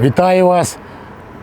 Вітаю вас.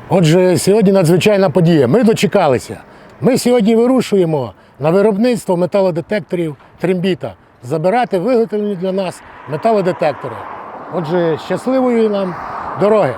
Отже, сьогодні надзвичайна подія. Ми дочекалися. Ми сьогодні вирушуємо на виробництво металодетекторів Трембіта забирати виготовлені для нас металодетектори. Отже, щасливої нам дороги!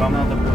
Вам надо будет.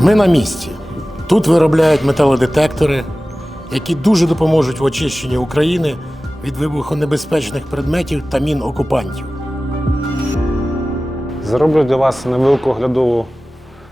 Ми на місці. Тут виробляють металодетектори, які дуже допоможуть в очищенні України від вибухонебезпечних предметів та мін окупантів. Зроблю для вас невелику оглядову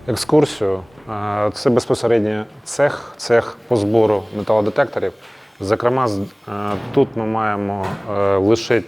екскурсію. Е, Це безпосередньо цех, цех по збору металодетекторів. Зокрема, е, тут ми маємо е, лише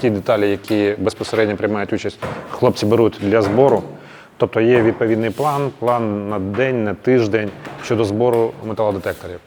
ті деталі, які безпосередньо приймають участь, хлопці беруть для збору. Тобто є відповідний план, план на день, на тиждень щодо збору металодетекторів.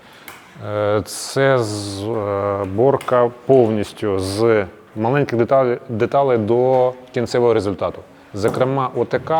Це зборка повністю з маленьких деталей до кінцевого результату. Зокрема, ОТК,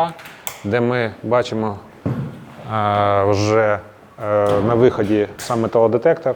де ми бачимо е, вже е, на виході сам металодетектор,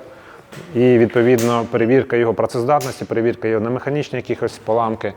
і відповідно перевірка його працездатності, перевірка його на механічні якихось поламки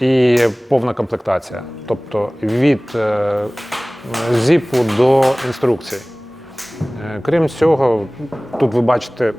і повна комплектація. Тобто від е, зіпу до інструкції. Е, Крім цього, тут ви бачите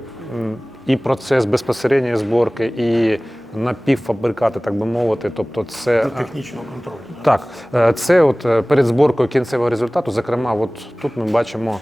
і процес безпосередньої зборки, і напівфабрикати, так би мовити. Тобто, це е, Технічного контролю. так, е, це от е, перед зборкою кінцевого результату. Зокрема, от тут ми бачимо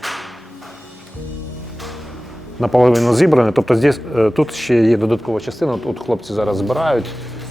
наполовину зібране. Тобто, здесь, тут ще є додаткова частина. Тут хлопці зараз збирають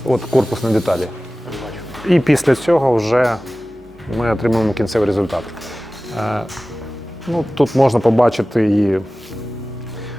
от корпусні деталі. І після цього вже ми отримуємо кінцевий результат. Ну, тут можна побачити і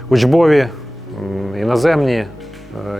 учбові, іноземні,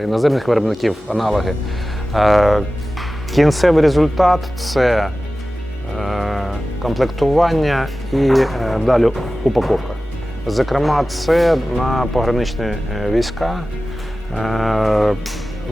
іноземних виробників аналоги. Е, Кінцевий результат це е, комплектування і е, далі упаковка. Зокрема, це на пограничні е, війська. Е,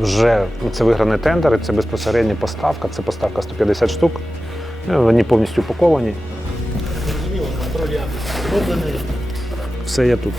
Вже це виграний тендер, це безпосередня поставка, це поставка 150 штук. Ну, Вони повністю упаковані. Все є тут.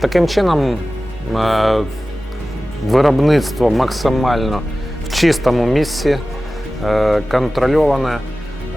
Таким чином, е, виробництво максимально в чистому місці, е, контрольоване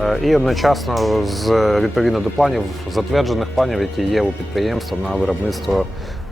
е, і одночасно з відповідно до планів, затверджених планів, які є у підприємства на виробництво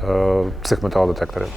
е, цих металодетекторів.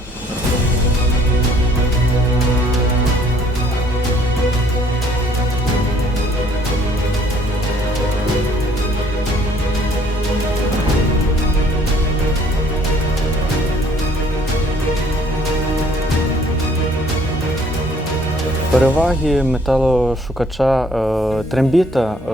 Переваги металошукача е, трембіта е,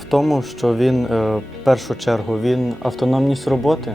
в тому, що він е, в першу чергу він автономність роботи.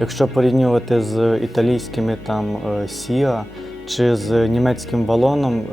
Якщо порівнювати з італійськими там е, SIA чи з німецьким балоном, е,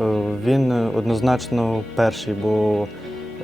він однозначно перший, бо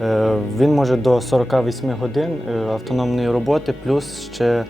е, він може до 48 годин е, автономної роботи, плюс ще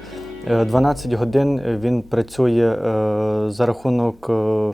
е, 12 годин він працює е, за рахунок е,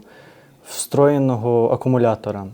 встроєного акумулятора.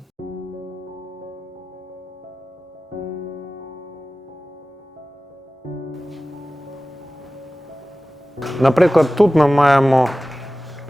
Наприклад, тут ми маємо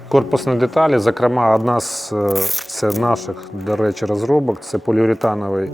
корпусні деталі. Зокрема, одна з е, це наших, до речі, розробок це поліуретановий.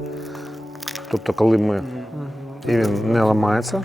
Тобто, коли ми і він не ламається.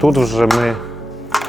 Тут вже ми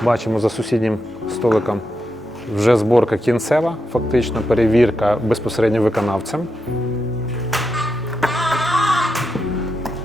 бачимо за сусіднім столиком вже зборка кінцева, фактично перевірка безпосередньо виконавцем.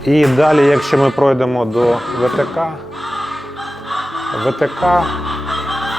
І далі, якщо ми пройдемо до ВТК, ВТК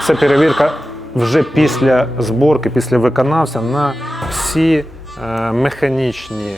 це перевірка вже після зборки, після виконавця на всі е, механічні,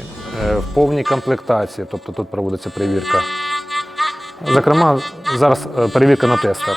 е, в повній комплектації. Тобто тут проводиться перевірка зокрема, зараз е, перевірка на тестер.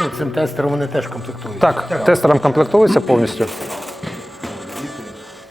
Ну, цим тестером вони теж комплектують. Так, тестером комплектується повністю.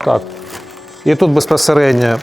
Так. І тут безпосередньо е,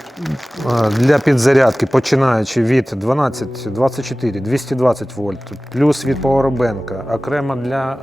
для підзарядки, починаючи від 12, 24, 220 вольт, плюс від Powerbank, окремо для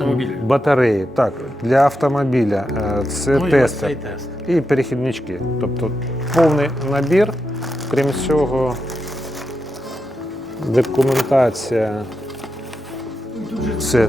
е, батареї, так, для автомобіля. е, Це Ну, і тестер. цей тест. І перехіднички. Тобто повний набір. Крім цього, документація. Це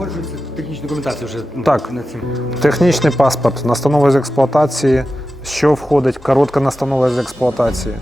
Технічна документація вже ну, Так. над цим. Технічний паспорт, настанова з експлуатації, що входить, коротка настанова з експлуатації.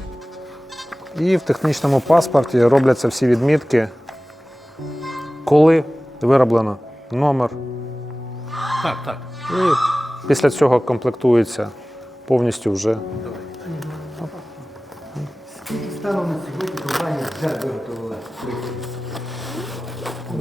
І в технічному паспорті робляться всі відмітки, коли вироблено номер. Так, так. І після цього комплектується повністю вже. Станом на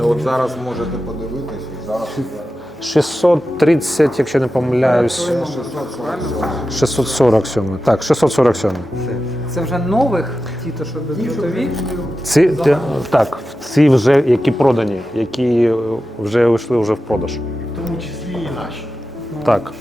от зараз можете подивитись, і зараз 630, якщо не помиляюсь. 647. Так, 647. Це вже нових, ті, то що бездротові. Ці, те- так, ці вже які продані, які е, вже вийшли вже в продаж. В тому числі і наші. Так.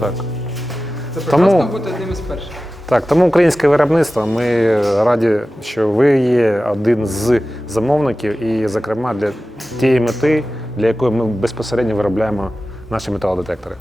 так. Це Тому- бути одним із перших. Так, тому українське виробництво. Ми раді, що ви є один з замовників, і, зокрема, для тієї мети, для якої ми безпосередньо виробляємо наші металодетектори.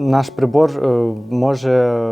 Наш прибор е, може,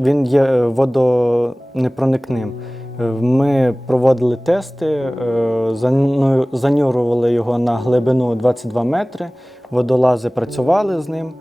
він є е, водонепроникним. Е, Ми проводили тести, занюрували його на глибину 22 метри, водолази працювали з ним.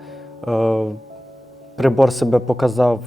Прибор себе показав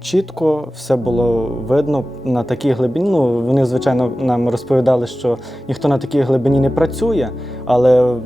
чітко, все було видно на такій глибині. Ну, вони, звичайно, нам розповідали, що ніхто на такій глибині не працює, але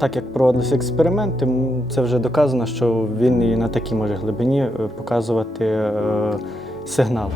так як проводилися експерименти, це вже доказано, що він і на такій може глибині е, показувати е, сигнал.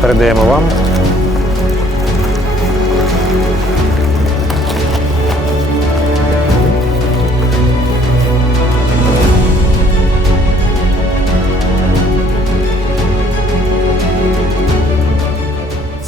Передаємо вам.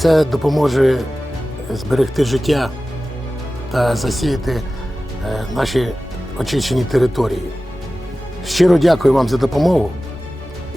Це допоможе зберегти життя та засіяти е, наші очищені території. Щиро дякую вам за допомогу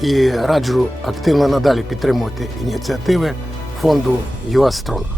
і раджу активно надалі підтримувати ініціативи фонду ЮАСТРОНГ.